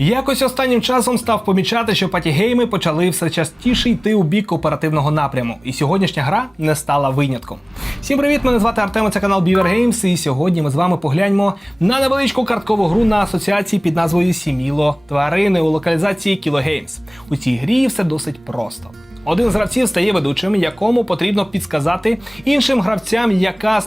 Якось останнім часом став помічати, що патігейми почали все частіше йти у бік кооперативного напряму, і сьогоднішня гра не стала винятком. Всім привіт! Мене звати Артем, це канал Beaver Games, і сьогодні ми з вами погляньмо на невеличку карткову гру на асоціації під назвою Сіміло Тварини у локалізації Kilo Games. У цій грі все досить просто. Один з гравців стає ведучим, якому потрібно підсказати іншим гравцям, яка з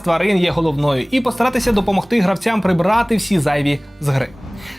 тварин є головною, і постаратися допомогти гравцям прибрати всі зайві з гри.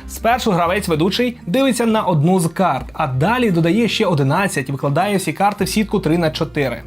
Спершу гравець ведучий дивиться на одну з карт, а далі додає ще 11 і викладає всі карти в сітку 3 на 4.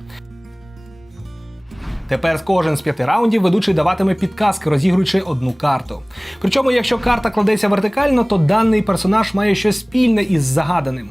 Тепер кожен з п'яти раундів ведучий даватиме підказки, розігруючи одну карту. Причому, якщо карта кладеться вертикально, то даний персонаж має щось спільне із загаданим.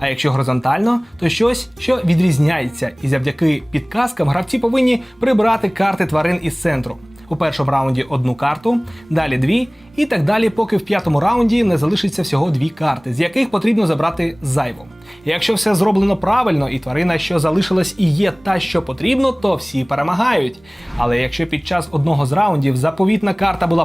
А якщо горизонтально, то щось, що відрізняється, і завдяки підказкам гравці повинні прибрати карти тварин із центру. У першому раунді одну карту, далі дві, і так далі, поки в п'ятому раунді не залишиться всього дві карти, з яких потрібно забрати зайву. Якщо все зроблено правильно, і тварина, що залишилась, і є та, що потрібно, то всі перемагають. Але якщо під час одного з раундів заповітна карта була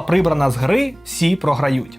прибрана з гри, всі програють.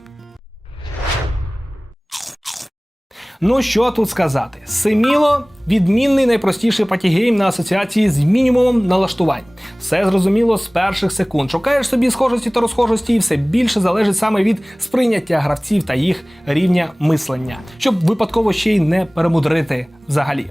Ну що тут сказати? Семіло відмінний найпростіший патігейм на асоціації з мінімумом налаштувань. Все зрозуміло з перших секунд. Шукаєш собі схожості та розхожості, і все більше залежить саме від сприйняття гравців та їх рівня мислення, щоб випадково ще й не перемудрити взагалі.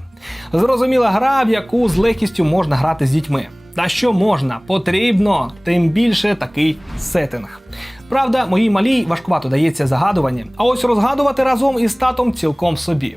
Зрозуміла гра, в яку з легкістю можна грати з дітьми. Та що можна, потрібно, тим більше такий сеттинг. Правда, моїй малій важкувато дається загадування, а ось розгадувати разом із татом цілком собі.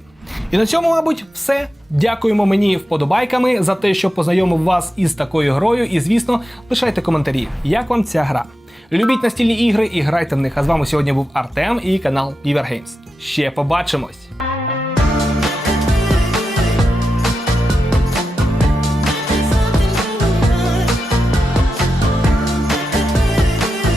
І на цьому, мабуть, все. Дякуємо мені вподобайками за те, що познайомив вас із такою грою. І, звісно, лишайте коментарі, як вам ця гра. Любіть настільні ігри і грайте в них. А з вами сьогодні був Артем і канал Games. Ще побачимось!